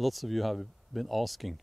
lots of you have been asking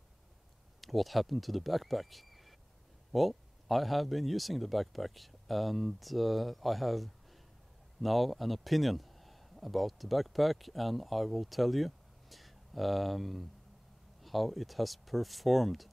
what happened to the backpack. Well, I have been using the backpack and uh, I have now an opinion about the backpack and I will tell you um, how it has performed.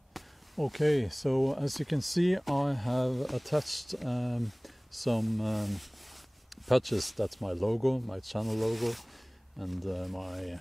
Okay, so as you can see I have attached um, some um, patches, that's my logo, my channel logo and uh, my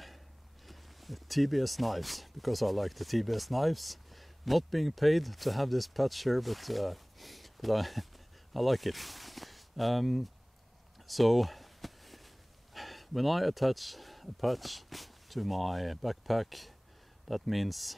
TBS knives because I like the TBS knives. Not being paid to have this patch here, but uh, but I I like it. Um, so when I attach a patch to my backpack, that means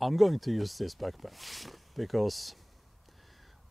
I'm going to use this backpack because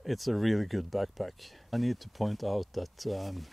it's a really good backpack. I need to point out that um,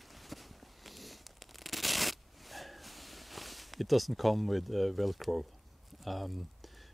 it doesn't come with uh, Velcro, um,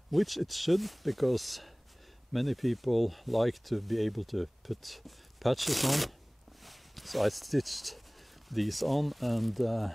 which it should because many people like to be able to put patches on. So I stitched these on and uh,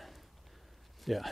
yeah.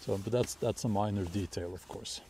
So, but that's that's a minor detail, of course.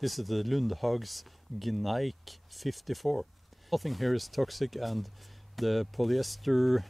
This is the Lundhags Gneik 54. Nothing here is toxic and the polyester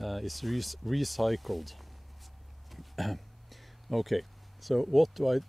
uh, is re recycled. okay, so what do I,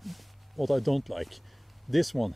what I don't like, this one,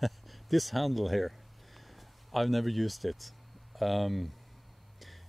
this handle here, I've never used it. Um,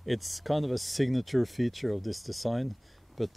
it's kind of a signature feature of this design, but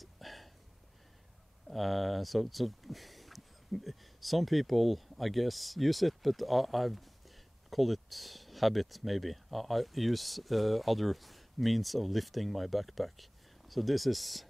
uh, so so some people I guess use it, but I, I call it habit maybe. I, I use uh, other means of lifting my backpack. So this is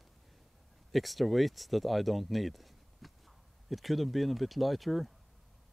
extra weight that I don't need. It could have been a bit lighter,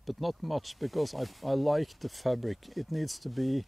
but not much because I, I like the fabric. It needs to be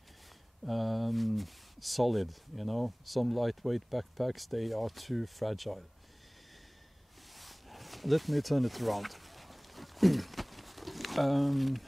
um, solid, you know. Some lightweight backpacks, they are too fragile. Let me turn it around. um,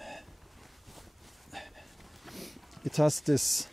it has this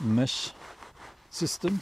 mesh system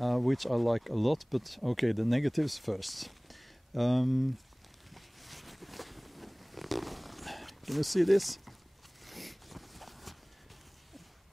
uh, which I like a lot. But okay, the negatives first. Um, can you see this?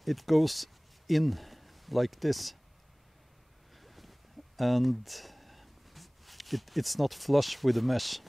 It goes in like this, and it, it's not flush with the mesh.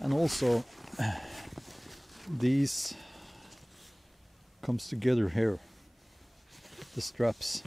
And also, these comes together here, the straps.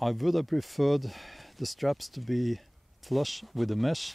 I would have preferred the straps to be flush with the mesh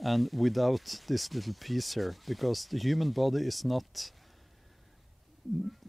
and without this little piece here because the human body is not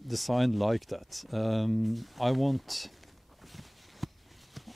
designed like that. Um, I want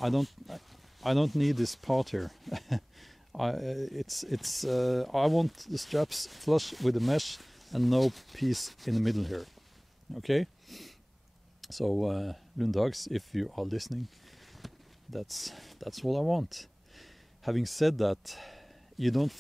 I don't I don't need this part here. I it's it's uh, I want the straps flush with the mesh and no piece in the middle here. Okay. So uh, Lundhags, if you are listening, that's that's what I want. Having said that, you don't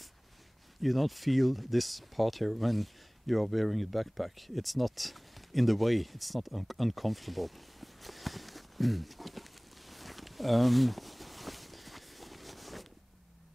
you don't feel this part here when you are wearing a backpack. It's not in the way. It's not un uncomfortable. um,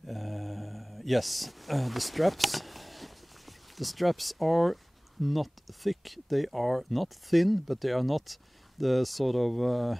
uh, yes, uh, the straps. The straps are not thick. They are not thin, but they are not the sort of uh,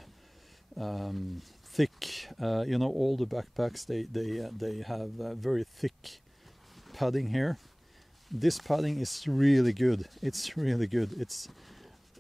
um, thick. Uh, you know, all the backpacks they they uh, they have very thick padding here. This padding is really good. It's really good. It's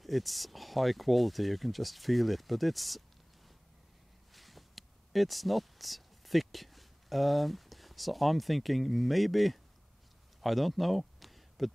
it's high quality. You can just feel it, but it's it's not thick. Um, so I'm thinking maybe I don't know, but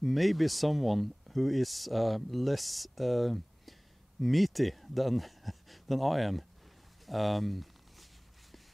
maybe someone who is uh, less uh, meaty than than I am um,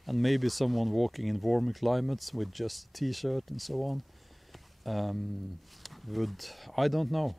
and maybe someone walking in warmer climates with just a t-shirt and so on um, would I don't know.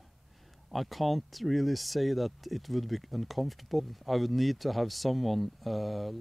I can't really say that it would be uncomfortable. I would need to have someone uh,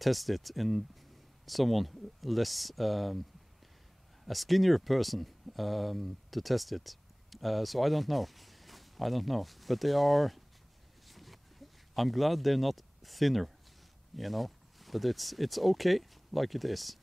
test it in someone less um, a skinnier person um, to test it. Uh, so I don't know. I don't know. But they are I'm glad they're not thinner, you know. but it's it's okay like it is.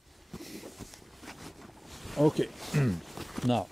Okay, now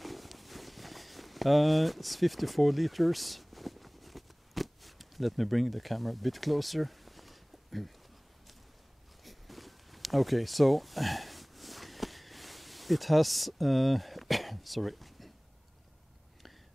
uh, it's 54 liters. Let me bring the camera a bit closer. okay, so it has uh, sorry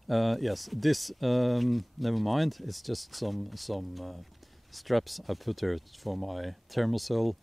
uh, yes this um, never mind it's just some some uh, straps I put here for my Thermacell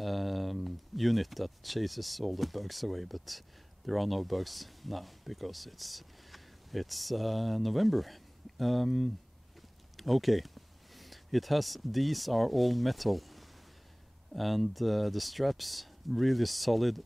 um, unit that chases all the bugs away but there are no bugs now because it's it's uh, November. Um, okay. It has these are all metal. And uh, the straps really solid.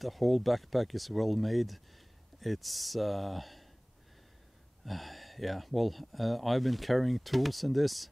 The whole backpack is well made. It's uh, yeah well uh, I've been carrying tools in this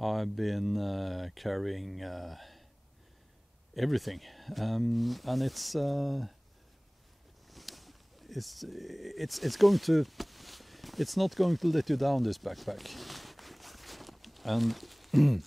I've been uh, carrying uh, everything. Um, and it's uh, it's it's it's going to it's not going to let you down this backpack. And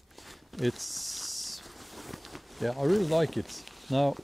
it's yeah I really like it. Now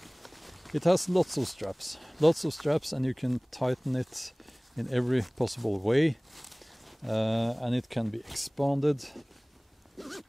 it has lots of straps lots of straps and you can tighten it in every possible way. Uh, and it can be expanded it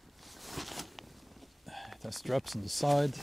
has straps on the side.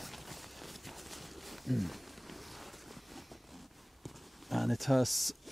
And it has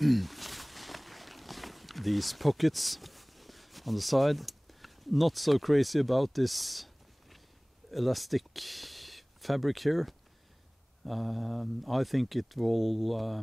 these pockets on the side. Not so crazy about this elastic fabric here. Um, I think it will uh,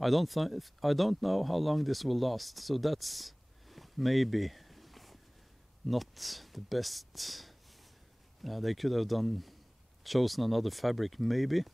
I don't th I don't know how long this will last so that's maybe not the best. Uh, they could have done chosen another fabric maybe.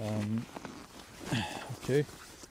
Um, okay.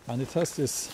And it has this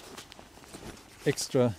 extra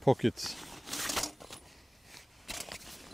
pocket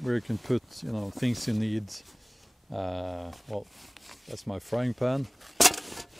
where you can put you know things you need. Uh, well that's my frying pan.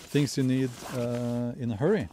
Things you need uh, in a hurry.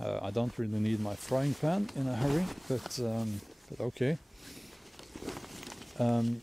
Uh, I don't really need my frying pan in a hurry but, um, but okay. Um,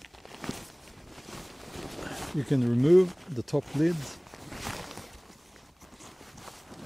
you can remove the top lid.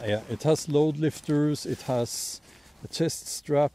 Yeah it has load lifters it has a chest strap.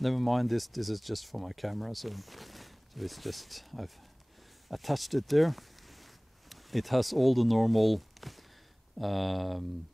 Never mind this this is just for my camera so, so it's just I've attached it there. It has all the normal um,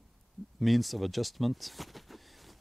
means of adjustment.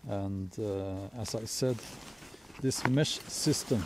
And uh, as I said this mesh system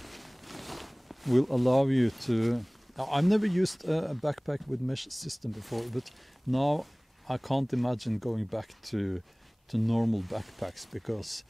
will allow you to I've never used a, backpack with mesh system before but now I can't imagine going back to to normal backpacks because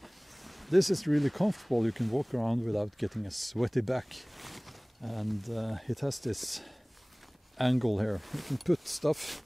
this is really comfortable. You can walk around without getting a sweaty back. And uh, it has this angle here. You can put stuff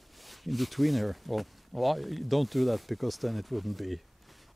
in between here. Well, well I don't do that because then it wouldn't be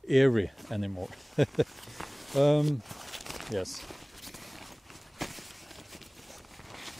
airy anymore um, yes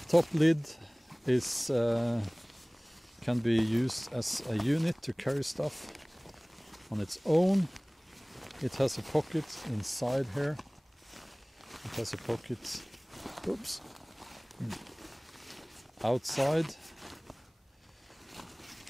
top lid is uh, can be used as a unit to carry stuff on its own. It has a pocket inside here. It has a pocket, oops, outside.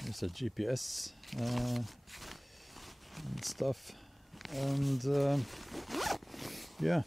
There's a GPS uh, and stuff, and uh, yeah,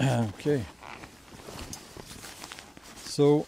okay. So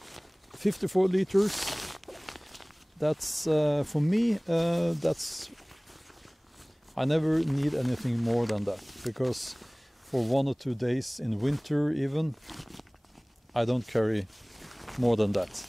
54 liters. That's uh, for me. Uh, that's I never need anything more than that because for one or two days in winter even I don't carry more than that.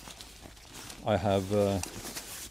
I have uh,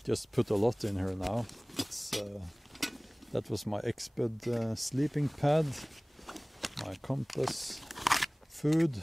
just put a lot in here now. Uh, that was my Exped uh, sleeping pad, my compass, food,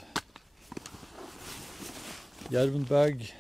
Jerven bag,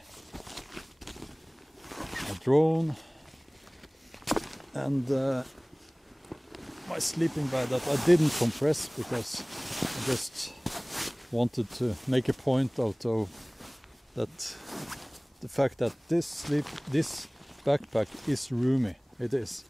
a drone, and uh, my sleeping bag that I didn't compress because I just wanted to make a point out of that the fact that this sleep this backpack is roomy. It is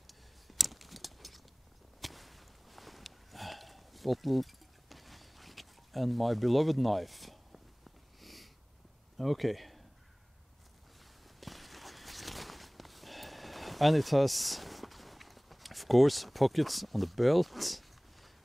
bottle and my beloved knife. Okay. And it has, of course, pockets on the belt.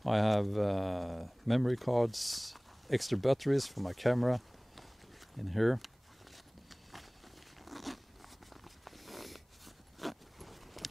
I have uh, memory cards, extra batteries for my camera in here.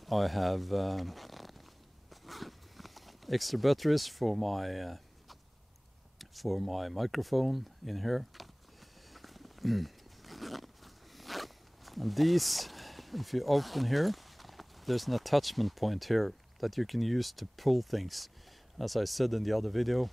I have um, extra batteries for my uh, for my microphone in here. And these if you open here there's an attachment point here that you can use to pull things. As I said in the other video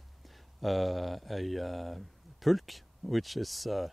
uh, a uh, pulk which is uh,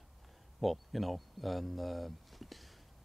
well you know and uh,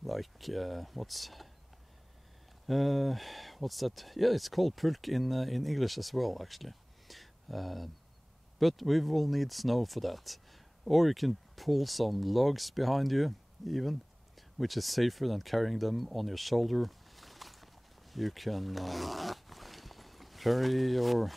like uh, what's uh, what's that? Yeah it's called pulk in in English as well actually. But we will need snow for that. Or you can pull some logs behind you even which is safer than carrying them on your shoulder. You can uh, carry your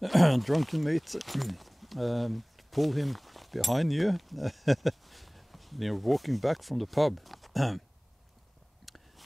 drunken mate um, pull him behind you you're walking back from the pub.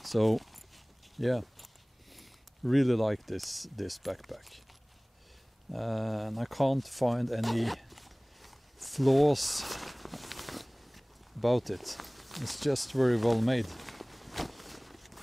So yeah really like this this backpack uh, and I can't find any flaws about it. It's just very well made.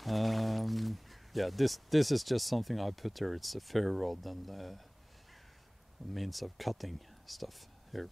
Um, yeah, this this is just something I put here. It's a ferro rod and uh, a means of cutting stuff here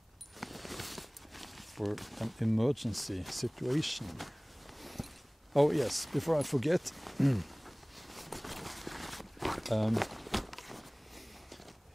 for an emergency situation. Oh yes, before I forget, um,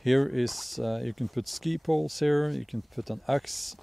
here is, uh, you can put ski poles here, you can put an axe.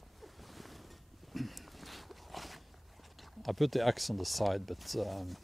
I put the axe on the side, but um,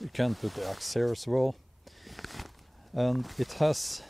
you can put the axe here as well. And it has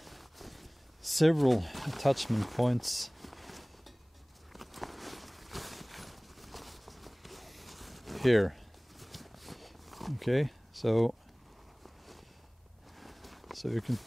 several attachment points here. Okay, so so you can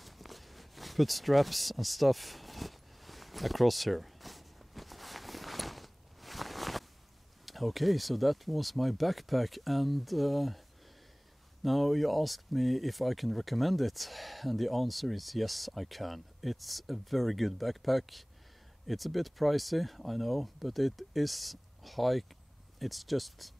put straps and stuff across here. Okay, so that was my backpack and uh, now you asked me if I can recommend it and the answer is yes I can. It's a very good backpack. It's a bit pricey, I know, but it is high. It's just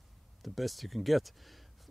the best you can get.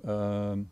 Um,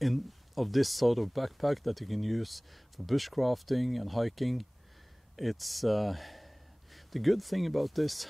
in of this sort of backpack that you can use for bushcrafting and hiking. It's uh, the good thing about this,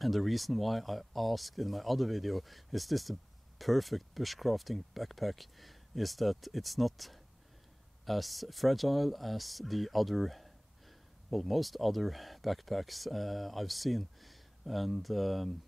and the reason why I asked in my other video, is this the perfect bushcrafting backpack? Is that it's not as fragile as the other, well, most other backpacks uh, I've seen, and um,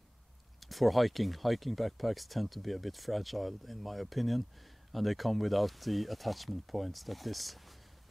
for hiking, hiking backpacks tend to be a bit fragile in my opinion and they come without the attachment points that this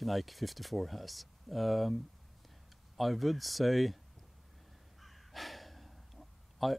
Gneik 54 has. Um, I would say I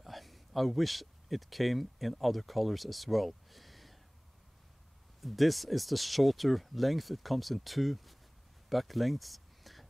I wish it came in other colors as well. This is the shorter length. It comes in two back lengths.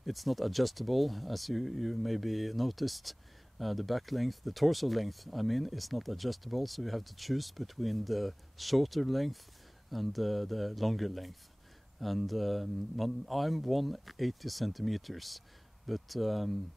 It's not adjustable, as you, you maybe noticed. Uh, the back length, the torso length, I mean, is not adjustable, so you have to choose between the shorter length and uh, the longer length. And um, I'm 180 centimeters, but um,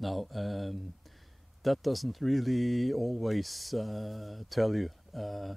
now um, that doesn't really always uh, tell you uh,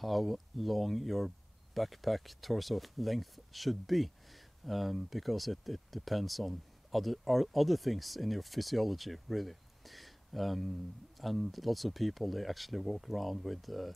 how long your backpack torso length should be, um, because it, it depends on other other things in your physiology, really. Um, and lots of people they actually walk around with uh,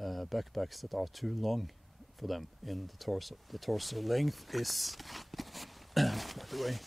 uh, backpacks that are too long for them in the torso. The torso length is, by the way,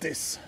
this.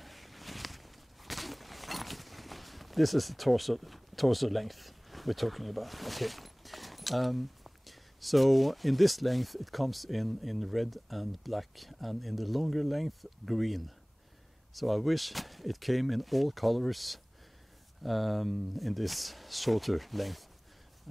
This is the torso torso length we're talking about. Okay. Um, so in this length it comes in in red and black, and in the longer length green. So I wish it came in all colors um, in this shorter length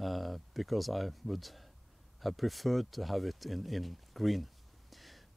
uh, because I would have preferred to have it in, in green.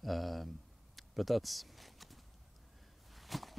Um, but that's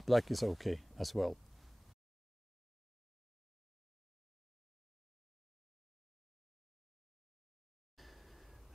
black is okay as well.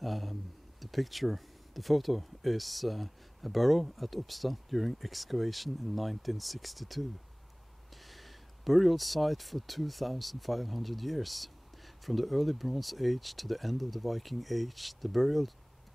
Um, the picture, the photo is uh, a burrow at Opstad during excavation in 1962. Burial site for 2,500 years. From the early Bronze Age to the end of the Viking Age, the burial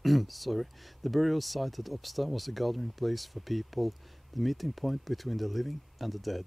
sorry, the burial site at Opstad was a gathering place for people, the meeting point between the living and the dead.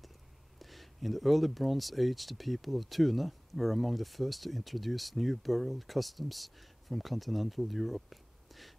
In the early Bronze Age, the people of Tuna were among the first to introduce new burial customs from continental Europe.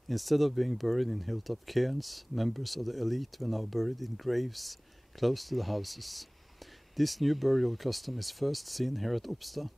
Instead of being buried in hilltop cairns, members of the elite were now buried in graves close to the houses. This new burial custom is first seen here at Opstad,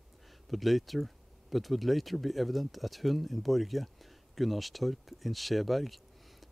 but later but would later be evident at Hunn in Borge, Gunnarstorp in Skjeberg,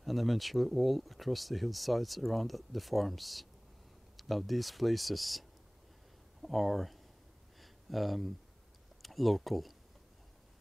and eventually all across the hillsides around the farms. Now these places are um, local,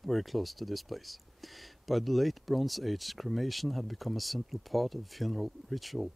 very close to this place. By the late Bronze Age, cremation had become a central part of funeral ritual.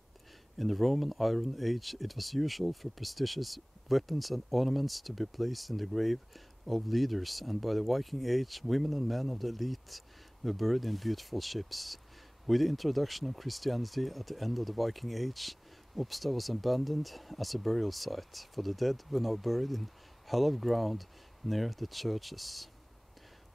In the Roman Iron Age, it was usual for prestigious weapons and ornaments to be placed in the grave of leaders, and by the Viking Age, women and men of the elite were buried in beautiful ships. With the introduction of Christianity at the end of the Viking Age, Opstad was abandoned as a burial site, for the dead were now buried in hallowed ground near the churches.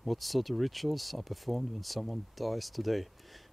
What sort of rituals are performed when someone dies today?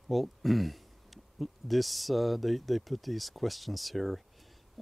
Well, this uh, they they put these questions here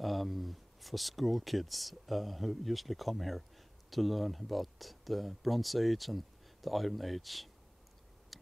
um, for school kids uh, who usually come here to learn about the Bronze Age and the Iron Age.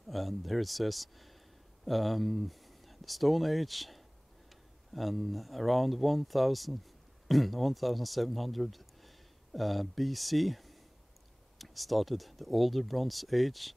And here it says um, the Stone Age and around 1000 1700 uh, BC started the older Bronze Age.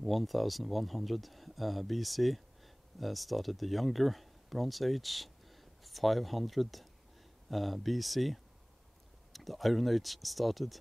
1100 uh, BC uh, started the younger Bronze Age. 500 uh, BC the Iron Age started.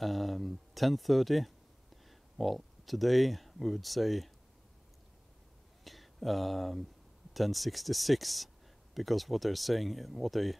Um, 1030, well, today we would say um, 1066 because what they're saying, what they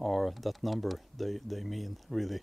are, that number, they, they mean really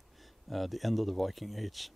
uh, the end of the Viking Age.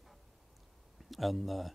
And, uh,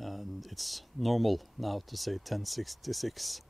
and it's normal now to say 1066.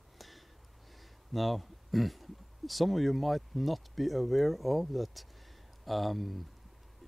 Now, some of you might not be aware of that um,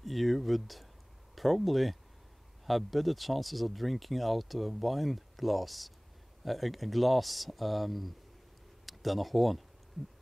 you would probably have better chances of drinking out of a wine glass, a, a glass um, than a horn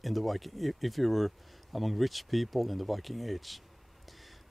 in the Viking. If, if you were among rich people in the Viking Age.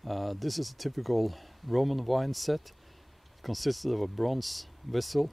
Uh, this is a typical Roman wine set. It consisted of a bronze vessel,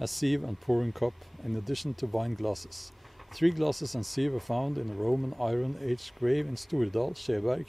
a sieve and pouring cup, in addition to wine glasses. Three glasses and sieve were found in a Roman Iron Age grave in Stordal, Skjeberg,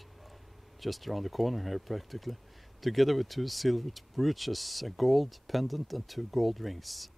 just around the corner here practically, together with two silver brooches, a gold pendant and two gold rings.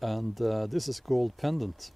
And uh, this is gold pendant.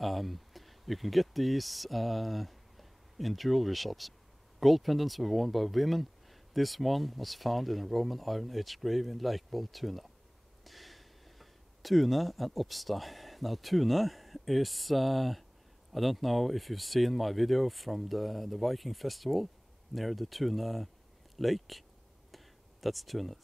Um, you can get these uh, in jewelry shops. Gold pendants were worn by women. This one was found in a Roman Iron Age grave in Leikvoll, Tuna. Tuna and Opstad. Now Tuna is, uh, I don't know if you've seen my video from the, the Viking festival near the Tuna lake. That's Tuna,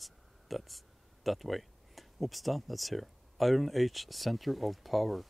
that's that way. Opstad, that's here. Iron Age Center of Power.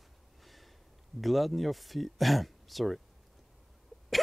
Gladden your feet. sorry.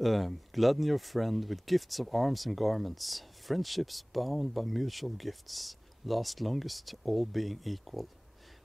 um, gladden your friend with gifts of arms and garments. Friendships bound by mutual gifts last longest, all being equal.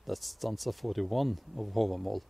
That's stanza 41 of Håvamål.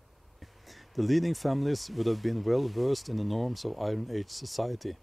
The leading families would have been well versed in the norms of Iron Age society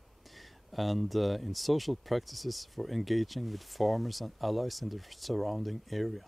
and uh, in social practices for engaging with farmers and allies in the surrounding area.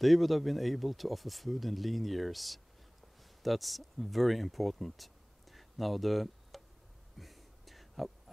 They would have been able to offer food in lean years. That's very important. Now, the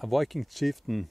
a Viking chieftain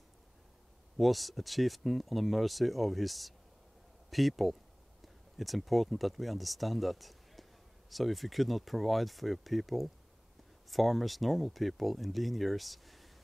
was a chieftain on the mercy of his people. It's important that we understand that. So, if you could not provide for your people, farmers, normal people in lean years,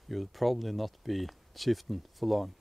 you would probably not be chieftain for long.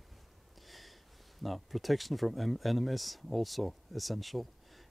Now, protection from enemies also essential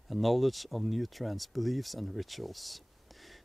and knowledge of new trends, beliefs, and rituals.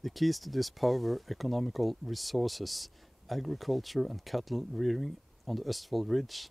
The keys to this power were economical resources, agriculture and cattle rearing on the Østfold Ridge,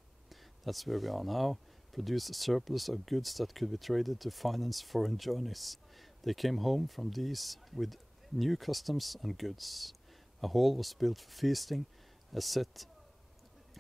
That's where we are now. Produced a surplus of goods that could be traded to finance foreign journeys. They came home from these with new customs and goods. A hall was built for feasting, a set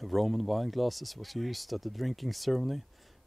of Roman wine glasses was used at the drinking ceremony,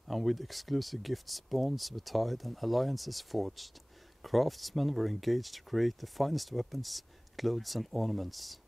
and with exclusive gifts bonds were tied and alliances forged. Craftsmen were engaged to create the finest weapons, clothes and ornaments.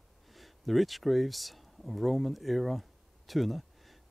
The rich graves of Roman era Tuna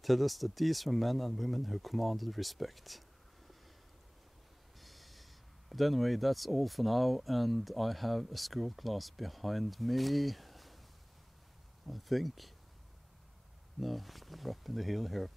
tell us that these were men and women who commanded respect. But anyway, that's all for now, and I have a school class behind me. I think. No, up in the hill here,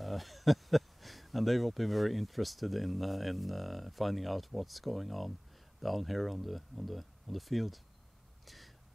uh, and they will be very interested in uh, in uh, finding out what's going on down here on the on the on the field.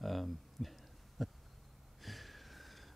Um,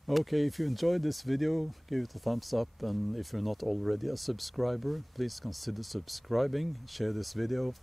okay, if you enjoyed this video, give it a thumbs up, and if you're not already a subscriber, please consider subscribing. Share this video,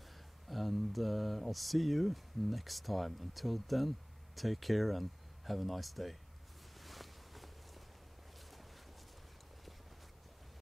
and uh, I'll see you next time. Until then, take care and have a nice day.